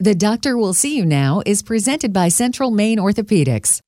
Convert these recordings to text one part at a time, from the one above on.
The Doctor Will See You Now is presented by Central Maine Orthopedics.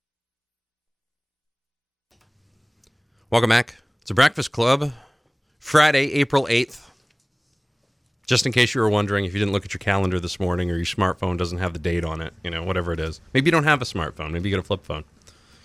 Welcome back. It's a Breakfast Club, Friday, April 8th. Just in case you were wondering if you didn't look at your calendar this morning or your smartphone doesn't have the date on it, you know, whatever it is. Maybe you don't have a smartphone. Maybe you get a flip phone.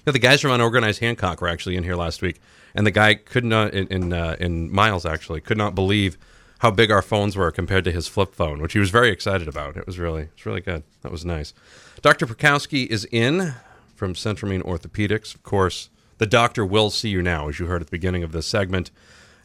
Yeah, the guys from Unorganized Hancock were actually in here last week, and the guy could not, in in, uh, in Miles actually, could not believe how big our phones were compared to his flip phone, which he was very excited about. It was really, it's really good. That was nice. Dr. Perkowski is in from Central Maine Orthopedics. Of course, the doctor will see you now, as you heard at the beginning of this segment.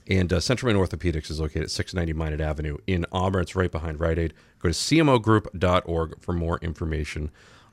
And uh, Central Maine Orthopedics is located at 690 Minot Avenue in Auburn. It's right behind Rite Aid. Go to cmogroup.org for more information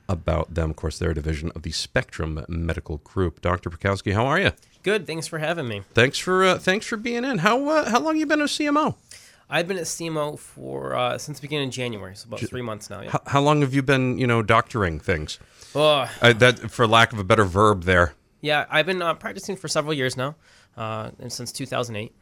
about them. Of course, they're a division of the Spectrum Medical Group. Dr. Perkowski, how are you? Good. Thanks for having me. Thanks for uh, thanks for being in. How uh, how long you been a CMO? I've been at CMO for uh, since the beginning of January, so about three months now. Yeah. How, how long have you been, you know, doctoring things? Oh, Uh, that, for lack of a better verb, there. yeah. I've been uh, practicing for several years now, uh, and since 2008.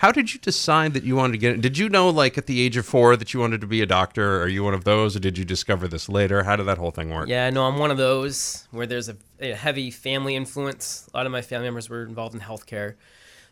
How did you decide that you wanted to get it? Did you know, like, at the age of four, that you wanted to be a doctor? Are you one of those, or did you discover this later? How did that whole thing work? Yeah, no, I'm one of those where there's a, a heavy family influence. A lot of my family members were involved in healthcare,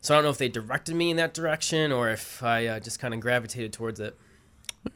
so I don't know if they directed me in that direction or if I uh, just kind of gravitated towards it.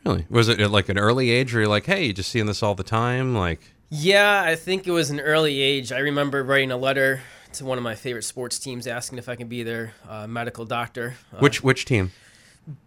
Really? Was it at like an early age, where you're like, hey, you just seeing this all the time? Like, Yeah, I think it was an early age. I remember writing a letter to one of my favorite sports teams asking if I could be their uh, medical doctor. Uh, which which team?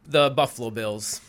the Buffalo Bills.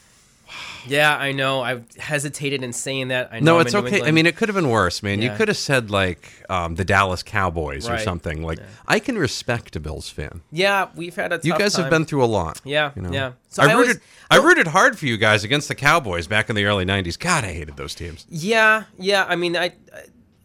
Yeah, I know. I hesitated in saying that. I know No, it's okay. I mean, it could have been worse, man. You could have said like um, the Dallas Cowboys or something. Like, I can respect a Bills fan. yeah, we've had a. Tough You guys have been through a lot. Yeah, you know? yeah. So I, I always- rooted. I rooted hard for you guys against the Cowboys back in the early '90s. God, I hated those teams. Yeah, yeah. I mean, I, I-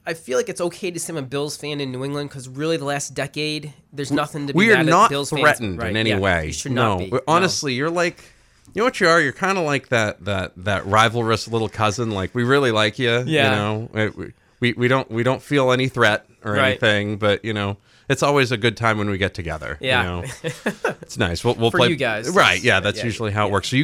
I feel like it's okay to say I'm a Bills fan in New England because really the last decade, there's nothing to be We are mad at not Bills fans. threatened Right, in any yeah, way. You should no, not be. but honestly, you're like, you know what you are. You're kind of like that that that rivalrous little cousin. Like we really like you. Yeah. You know, we, we we don't we don't feel any threat or Right. anything, but you know. It's always a good time when we get together. Yeah. you know? it's nice. We'll, we'll For play you guys. right? Yeah, that's Yeah, usually how it yeah. works. So you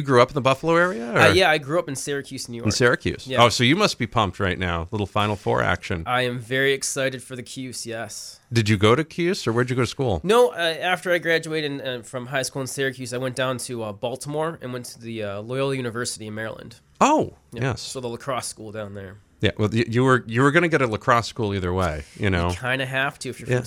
grew up in the Buffalo area? Uh, yeah, I grew up in Syracuse, New York. in Syracuse. Yeah. Oh, so you must be pumped right now. Little Final Four action. I am very excited for the Cuse. Yes. Did you go to Cuse or where'd you go to school? No, uh, after I graduated uh, from high school in Syracuse, I went down to uh, Baltimore and went to the uh, Loyola University in Maryland. Oh, Yeah, yes. So the lacrosse school down there. Yeah. Well, you, you were you were going to get a lacrosse school either way. You know. Kind of have to if you're Yeah. from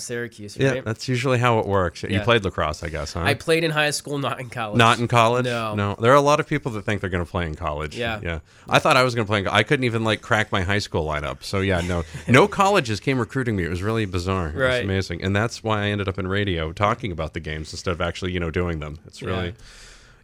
Syracuse, right? Yeah, that's usually how it works. You Yeah. played lacrosse, I guess, huh? I played in high school, not in college. Not in college. No. no. There are a lot of people that think they're going to play in college. Yeah. yeah. I thought I was going to play. In, I couldn't even like crack my high school lineup. So yeah, no, no colleges came recruiting me. It was really bizarre. It was Right. amazing, and that's why I ended up in radio talking about the games instead of actually you know doing them. It's really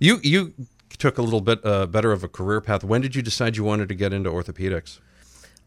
you you took a little bit uh, better of a career path. When did you decide you wanted to get into orthopedics?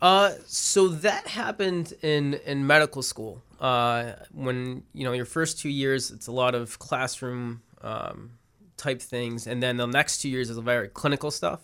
Uh, so that happened in in medical school. Uh, when you know your first two years, it's a lot of classroom um, type things, and then the next two years is very clinical stuff.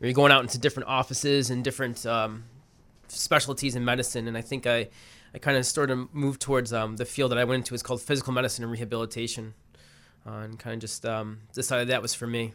You're going out into different offices and different um, specialties in medicine, and I think I I kind of started to move towards um, the field that I went into. is called physical medicine and rehabilitation, uh, and kind of just um, decided that was for me.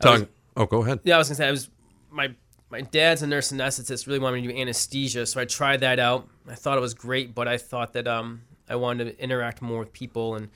I was- oh, go ahead. yeah, I was gonna say I was my my dad's a nurse anesthetist. Really wanted me to do anesthesia, so I tried that out. I thought it was great, but I thought that um I wanted to interact more with people, and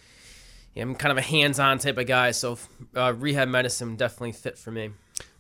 yeah, I'm kind of a hands-on type of guy. So uh, rehab medicine definitely fit for me.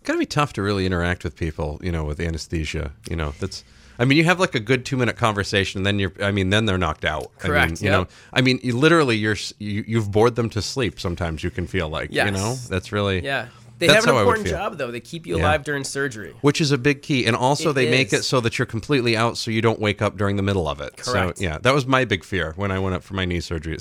gotta be tough to really interact with people, you know, with anesthesia. You know, that's. I mean, you have like a good two minute conversation, and then you're. I mean, then they're knocked out. I mean, Correct, you yep. know, I mean, you literally, you're. You, you've bored them to sleep. Sometimes you can feel like, you know, that's really. Yeah, they That's have an how I would important job though. They keep you Yeah. alive during surgery. Which is a big key, and also It they make it so that you're completely out, so you don't wake up during the middle of it. Correct. So yeah, that was my big fear when I went up for my knee surgery at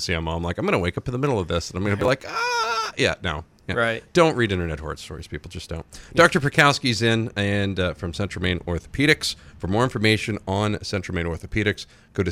CMO. I'm like, I'm gonna wake up in the middle of this, and I'm gonna be like, ah, yeah, no, Yeah. Right. Don't read internet horror stories, people. Just don't. Dr. Perkowski's in and uh, from Central Maine Orthopedics. For more information on Central Maine Orthopedics, go to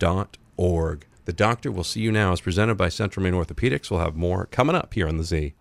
cmogroup.org. The doctor will see you now is presented by Central Maine Orthopedics. We'll have more coming up here on the Z.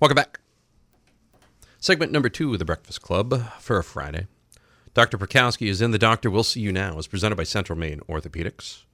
Welcome back. Segment number two of the Breakfast Club for a Friday. Dr. Perkowski is in. The Doctor Will See You Now is presented by Central Maine Orthopedics.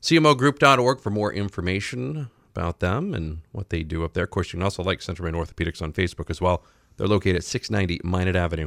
CMOgroup.org for more information. about them and what they do up there. Of course, you can also like Central Maine Orthopedics on Facebook as well. They're located at 690 Minot Avenue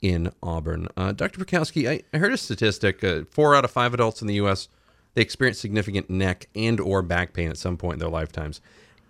in Auburn. Uh, Dr. Perkowski, I, I heard a statistic: uh, four out of five adults in the U.S. they experience significant neck and or back pain at some point in their lifetimes.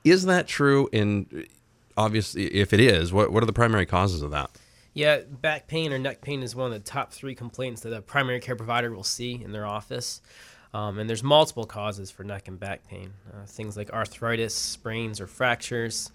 Is that true? And obviously, if it is, what what are the primary causes of that? Yeah, back pain or neck pain is one of the top three complaints that a primary care provider will see in their office. Um, and there's multiple causes for neck and back pain. Uh, things like arthritis, sprains or fractures,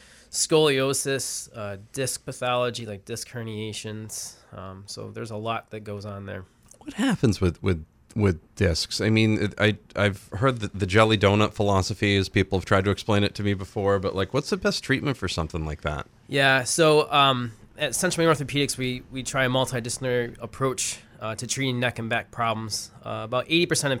scoliosis, uh, disc pathology like disc herniations. Um, so there's a lot that goes on there. What happens with with with discs? I mean, I I've heard the, the jelly donut philosophy as people have tried to explain it to me before, but like, what's the best treatment for something like that? Yeah, so um, at Central Maine Orthopedics, we we try a multidisciplinary approach uh, to treating neck and back problems. Uh, about 80% of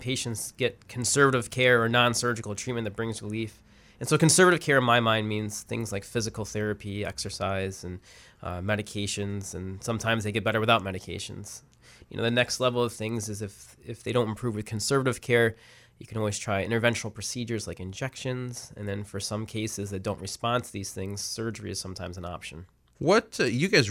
patients get conservative care or non-surgical treatment that brings relief. And so, conservative care in my mind means things like physical therapy, exercise, and uh, medications. And sometimes they get better without medications. You know, the next level of things is if if they don't improve with conservative care, you can always try interventional procedures like injections. And then for some cases that don't respond to these things, surgery is sometimes an option. What uh, you guys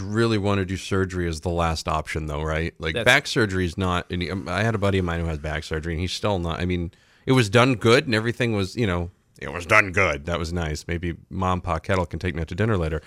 really want to do surgery as the last option, though, right? Like That's- back surgery is not. Any, um, I had a buddy of mine who has back surgery, and he's still not. I mean, it was done good, and everything was, you know, it was done good. That was nice. Maybe mom, pa, kettle can take me out to dinner later,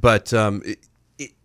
but um, it,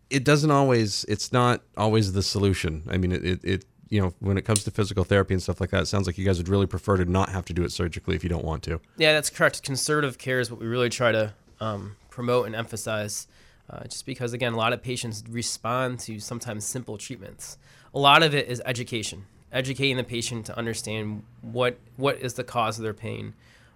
it doesn't always. It's not always the solution. I mean, it, it it you know when it comes to physical therapy and stuff like that, it sounds like you guys would really prefer to not have to do it surgically if you don't want to. Yeah, that's correct. Conservative care is what we really try to um, promote and emphasize. Uh, just because, again, a lot of patients respond to sometimes simple treatments. A lot of it is education, educating the patient to understand what what is the cause of their pain,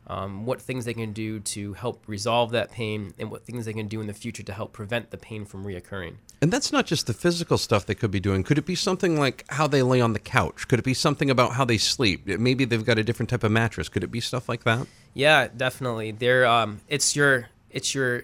um, what things they can do to help resolve that pain, and what things they can do in the future to help prevent the pain from reoccurring. And that's not just the physical stuff they could be doing. Could it be something like how they lay on the couch? Could it be something about how they sleep? Maybe they've got a different type of mattress. Could it be stuff like that? Yeah, definitely. There, um, it's your, it's your.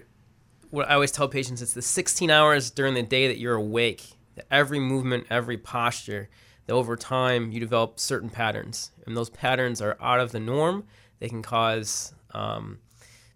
What I always tell patients, it's the 16 hours during the day that you're awake. That every movement, every posture, that over time you develop certain patterns, and those patterns are out of the norm. They can cause um,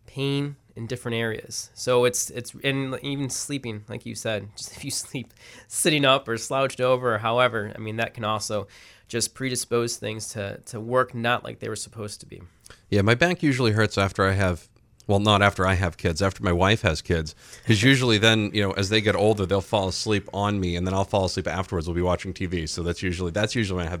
pain in different areas. So it's it's and even sleeping, like you said, just if you sleep sitting up or slouched over or however, I mean that can also just predispose things to to work not like they were supposed to be. Yeah, my back usually hurts after I have. Well, not after I have kids. After my wife has kids, because usually then you know as they get older, they'll fall asleep on me, and then I'll fall asleep afterwards. We'll be watching TV, so that's usually that's usually when I have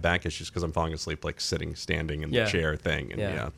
back issues because I'm falling asleep like sitting, standing in the Yeah. chair thing. And yeah. Yeah.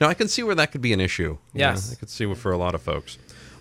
no, I can see where that could be an issue. Yeah, I could see for a lot of folks.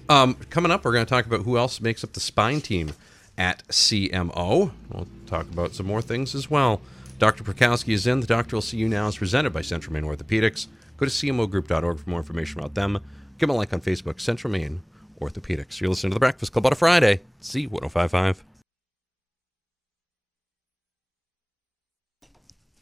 Um, coming up, we're going to talk about who else makes up the spine team at CMO. We'll talk about some more things as well. Dr. Perkowski is in. The doctor will see you now is presented by Central Maine Orthopedics. Go to cmogroup.org for more information about them. Give them a like on Facebook, Central Maine Orthopedics. You're listening to The Breakfast Club on a Friday, Z1055.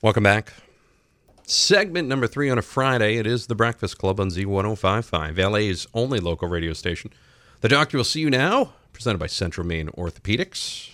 Welcome back. Segment number three on a Friday. It is The Breakfast Club on Z1055, LA's only local radio station. The doctor will see you now, presented by Central Maine Orthopedics.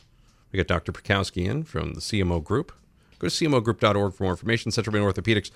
We got Dr. Perkowski in from the CMO Group. Go to cmogroup.org for more information. Central Maine Orthopedics.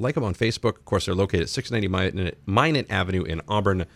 Like them on Facebook. Of course, they're located at 690 Minot, Avenue in Auburn,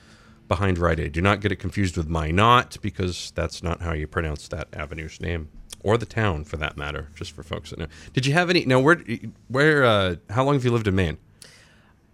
behind Rite Aid. Do not get it confused with Minot, because that's not how you pronounce that avenue's name, or the town for that matter. Just for folks that know. Did you have any? No, where? Where? Uh, how long have you lived in Maine?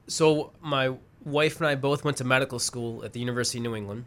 So my wife and I both went to medical school at the University of New England.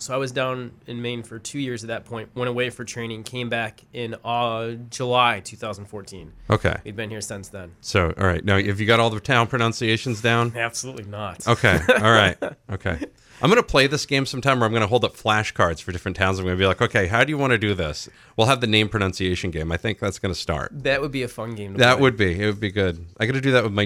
So I was down in Maine for two years at that point. Went away for training. Came back in uh, July 2014. Okay. We've been here since then. So, all right. Now, have you got all the town pronunciations down? Absolutely not. Okay. All right. Okay. I'm going to play this game sometime where I'm going to hold up flashcards for different towns. I'm going to be like, okay, how do you want to do this? We'll have the name pronunciation game. I think that's going to start. That would be a fun game. To That play. would be. It would be good. I got to do that with my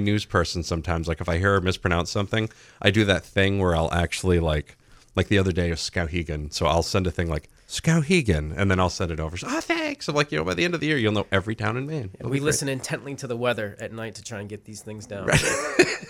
news person sometimes. Like if I hear her mispronounce something, I do that thing where I'll actually like, like the other day of Skowhegan. So I'll send a thing like Skowhegan, and then I'll send it over. So, oh, thanks. I'm like, you know, by the end of the year, you'll know every town in Maine. We great. listen intently to the weather at night to try and get these things down.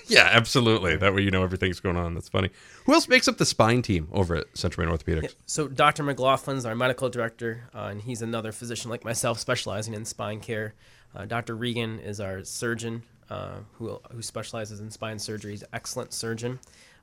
Yeah, absolutely. That way you know everything's going on. That's funny. Who else makes up the spine team over at Central Maine Orthopedics? So Dr. McLaughlin's our medical director, uh, and he's another physician like myself, specializing in spine care. Uh, Dr. Regan is our surgeon, uh, who who specializes in spine surgery. He's an excellent surgeon.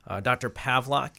Uh, Dr. Pavlak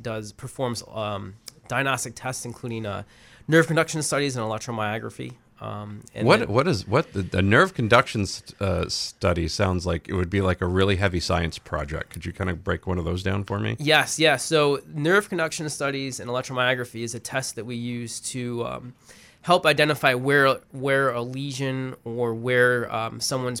does performs um, diagnostic tests, including uh, nerve conduction studies and electromyography. Um, and what then- what is what the, the nerve conduction st- uh, study sounds like? It would be like a really heavy science project. Could you kind of break one of those down for me? Yes, yes. So nerve conduction studies and electromyography is a test that we use to um, help identify where where a lesion or where um, someone's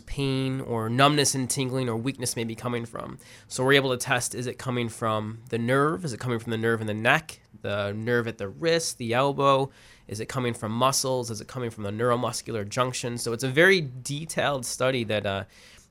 pain or numbness and tingling or weakness may be coming from. So we're able to test: is it coming from the nerve? Is it coming from the nerve in the neck? The nerve at the wrist, the elbow? Is it coming from muscles? Is it coming from the neuromuscular junction? So it's a very detailed study that uh,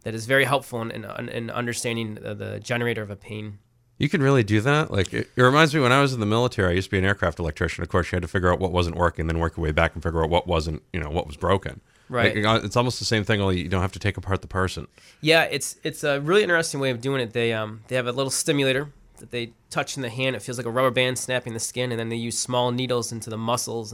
that is very helpful in, in, in understanding the, the generator of a pain. You can really do that. Like it, it reminds me when I was in the military. I used to be an aircraft electrician. Of course, you had to figure out what wasn't working, then work your way back and figure out what wasn't. You know what was broken. Right. Like, it's almost the same thing. Only you don't have to take apart the person. Yeah, it's it's a really interesting way of doing it. They um they have a little stimulator that they touch in the hand. It feels like a rubber band snapping the skin, and then they use small needles into the muscles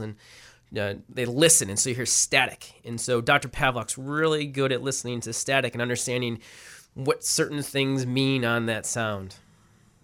and. Uh, they listen, and so you hear static. And so Dr. Pavlak's really good at listening to static and understanding what certain things mean on that sound.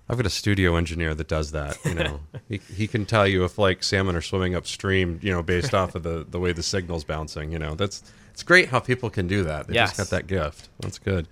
I've got a studio engineer that does that. You know, he, he can tell you if like salmon are swimming upstream. You know, based off of the the way the signal's bouncing. You know, that's it's great how people can do that. They Yes. just got that gift. That's good.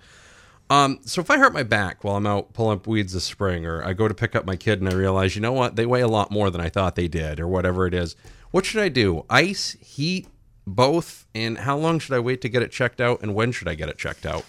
Um, so if I hurt my back while I'm out pulling up weeds this spring, or I go to pick up my kid and I realize, you know what, they weigh a lot more than I thought they did, or whatever it is, what should I do? Ice, heat, both, and how long should I wait to get it checked out, and when should I get it checked out?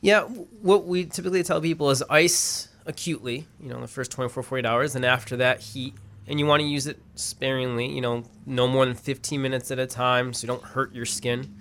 Yeah, what we typically tell people is ice acutely, you know, the first 24, 48 hours, and after that, heat. And you want to use it sparingly, you know, no more than 15 minutes at a time so you don't hurt your skin.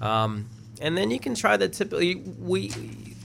Um, and then you can try the typically, we,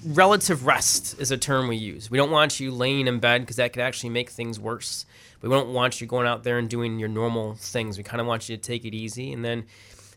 relative rest is a term we use. We don't want you laying in bed because that could actually make things worse. We don't want you going out there and doing your normal things. We kind of want you to take it easy. And then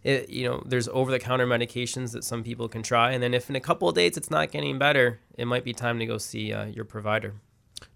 it, you know, there's over-the-counter medications that some people can try, and then if in a couple of days it's not getting better, it might be time to go see uh, your provider.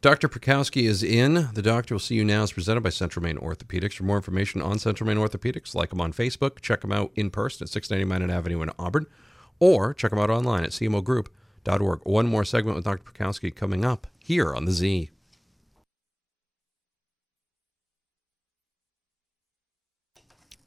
Dr. Perkowski is in. The Doctor Will See You Now is presented by Central Maine Orthopedics. For more information on Central Maine Orthopedics, like them on Facebook, check them out in person at 690 Minot Avenue in Auburn, or check them out online at cmogroup.org. One more segment with Dr. Perkowski coming up here on the Z.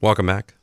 Welcome back.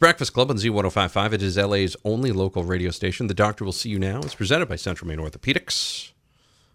It's Breakfast Club on Z1055. It is LA's only local radio station. The Doctor Will See You Now is presented by Central Maine Orthopedics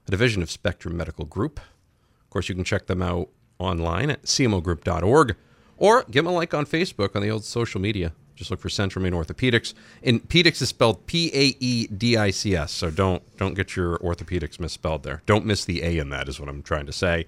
a division of Spectrum Medical Group. Of course, you can check them out online at cmogroup.org or give them a like on Facebook on the old social media. Just look for Central Maine Orthopedics. And Pedix is spelled P A E D I C S, so don't don't get your orthopedics misspelled there. Don't miss the A in that is what I'm trying to say.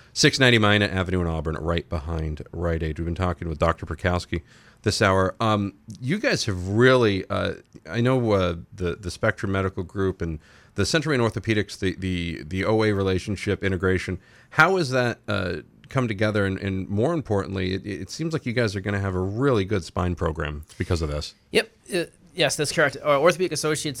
690 Minot Avenue in Auburn, right behind Rite Aid. We've been talking with Dr. Perkowski this hour. Um, you guys have really, uh, I know uh, the the Spectrum Medical Group and the Central Maine Orthopedics, the the the OA relationship integration. How has that uh, come together? And, and more importantly, it, it seems like you guys are going to have a really good spine program because of this. Yep. Uh, yes, that's correct. Our Orthopedic Associates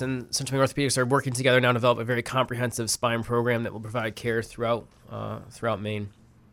and Central Maine Orthopedics are working together now to develop a very comprehensive spine program that will provide care throughout uh, throughout Maine.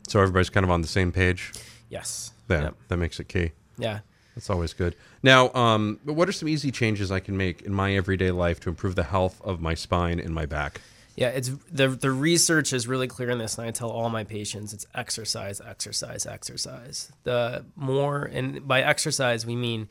So everybody's kind of on the same page. Yes. That Yep. that makes it key. Yeah. That's always good. Now, um, what are some easy changes I can make in my everyday life to improve the health of my spine and my back? Yeah, it's the the research is really clear in this, and I tell all my patients it's exercise, exercise, exercise. The more, and by exercise we mean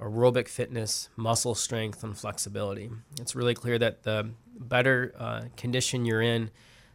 aerobic fitness, muscle strength, and flexibility. It's really clear that the better uh, condition you're in,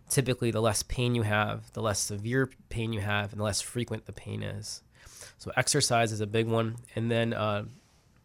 typically the less pain you have, the less severe pain you have, and the less frequent the pain is. So exercise is a big one, and then uh,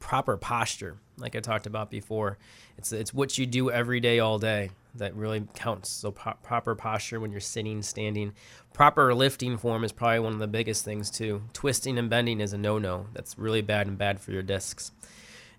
proper posture, like I talked about before. It's it's what you do every day, all day that really counts. So pro- proper posture when you're sitting, standing. Proper lifting form is probably one of the biggest things too. Twisting and bending is a no-no. That's really bad and bad for your discs.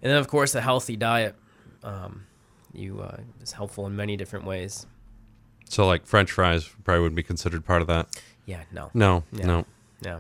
And then of course a healthy diet. Um, you uh, is helpful in many different ways. So, like French fries probably wouldn't be considered part of that. Yeah, no, No, Yeah. no. yeah.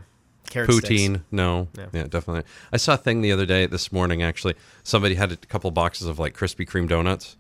Carrot. Poutine, no. Yeah. Yeah. definitely. I saw a thing the other day, this morning actually. Somebody had a couple boxes of like Krispy Kreme donuts,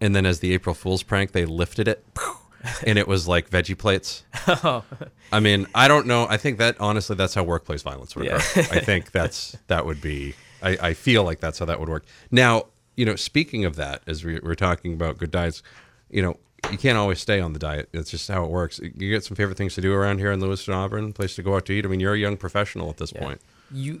and then as the April Fool's prank, they lifted it, and it was like veggie plates. Oh. I mean, I don't know. I think that honestly, that's how workplace violence would Yeah. I think that's that would be. I, I feel like that's how that would work. Now, you know, speaking of that, as we, we're talking about good diets, you know, you can't always stay on the diet. It's just how it works. You get some favorite things to do around here in Lewiston, Auburn, place to go out to eat. I mean, you're a young professional at this point. You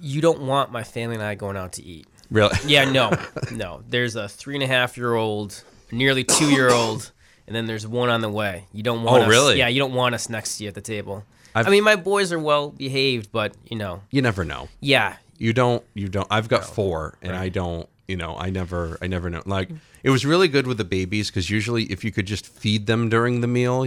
you don't want my family and I going out to eat. Really? Yeah, no, no. There's a three and a half year old, nearly two year old, and then there's one on the way. You don't want. Oh, us, really? Yeah, you don't want us next to you at the table. I've- I mean, my boys are well behaved, but you know, You never know. yeah, You don't. You don't. I've got four, and I don't. You know, I never. I never know. Like mm. it was really good with the babies because usually, if you could just feed them during the meal,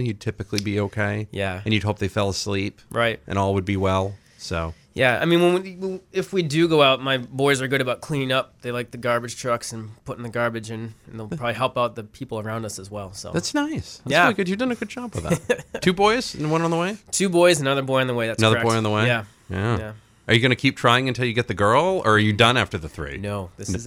you'd typically be okay. Yeah. And you'd hope they fell asleep. Right. And all would be well. So. yeah. I mean, when we, if we do go out, my boys are good about cleaning up. They like the garbage trucks and putting the garbage in, and they'll probably help out the people around us as well. So That's nice. That's Yeah. really good. You've done a good job with that. Two boys and one on the way. two boys, another boy on the way. That's Another correct. boy on the way. Yeah. Yeah. Yeah. Are you going to keep trying until you get the girl, or are you done after the three? No, this is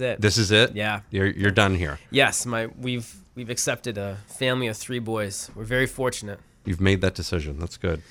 it. This is it. Yeah. You're you're done here. Yes, my we've we've accepted a family of three boys. We're very fortunate. You've made that decision. That's good.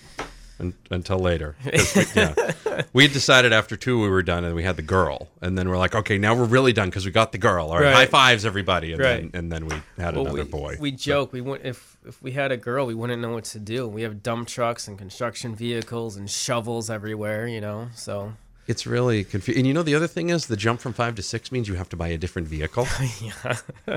Un until later. We, yeah. we decided after two we were done, and we had the girl, and then we're like, okay, now we're really done because we got the girl. All right, Right. high fives, everybody, and Right. then and then we had Well, another we, boy. We joke we would if if we had a girl, we wouldn't know what to do. We have dump trucks and construction vehicles and shovels everywhere, you know. So It's really confusing. And you know, the other thing is the jump from five to six means you have to buy a different vehicle.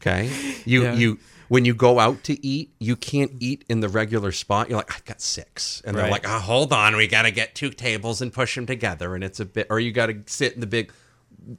Okay. You Yeah. you when you go out to eat, you can't eat in the regular spot. You're like, I've got six, and they're like, oh, hold on, we got to get two tables and push them together, and it's a bit, or you got to sit in the big,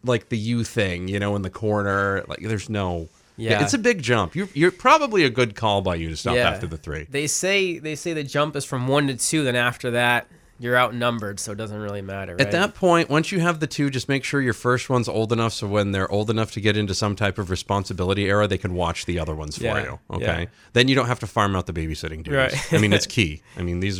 like the U thing, you know, in the corner. Like, there's no. Yeah. it's a big jump. You're you're probably a good call by you to stop yeah, after the three. They say they say the jump is from one to two. Then after that, you're outnumbered, so it doesn't really matter. At that point, once you have the two, just make sure your first one's old enough so when they're old enough to get into some type of responsibility era, they can watch the other ones for Yeah, you. Okay. yeah. Then you don't have to farm out the babysitting duties. Right. I mean, it's key. I mean, these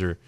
are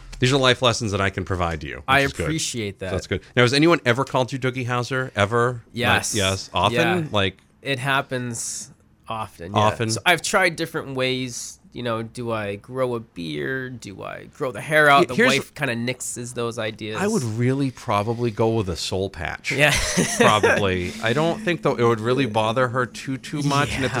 these are life lessons that I can provide you. I appreciate that. So that's good. Now, has anyone ever called you Doogie Howser? Ever? Yes. Yes. Often? Yeah. Like, it happens often. Often? So I've tried different ways. You know, do I grow a beard? Do I grow the hair out? The here's- wife kind of nixes those ideas. I would really probably go with a soul patch. Yeah. probably. I don't think though it would really bother her too too much. And at the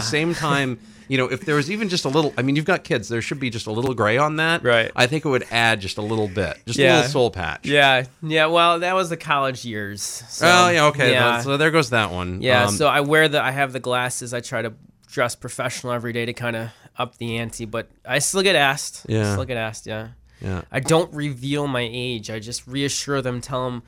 same time, you know, if there was even just a little, I mean, you've got kids. There should be just a little gray on that. Right. I think it would add just a little bit, just a little soul patch. yeah. Yeah. Well, that was the college years. So, oh yeah. Okay. Yeah. So there goes that one. yeah. Um, so I wear the. I have the glasses. I try to dress professional every day to kind of up the ante, but I still get asked. Yeah. I Still get asked. Yeah. yeah. I don't reveal my age. I just reassure them, tell them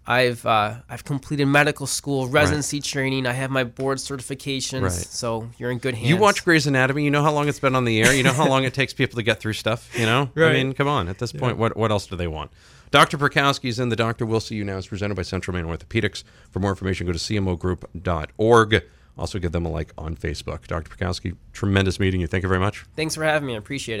I've uh, I've completed medical school, residency training. I have my board certifications. Right. So you're in good hands. You watch Grey's Anatomy. You know how long it's been on the air. You know how long it takes people to get through stuff. You know. I mean, come on. At this point, what what else do they want? Dr. Perkowski's in. The Doctor Will See You Now is presented by Central Maine Orthopedics. For more information, go to cmogroup.org. Also, give them a like on Facebook. Dr. Perkowski, tremendous meeting you. Thank you very much. Thanks for having me. I appreciate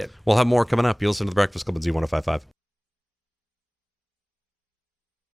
it. We'll have more coming up. You listen to the Breakfast Club on Z1055.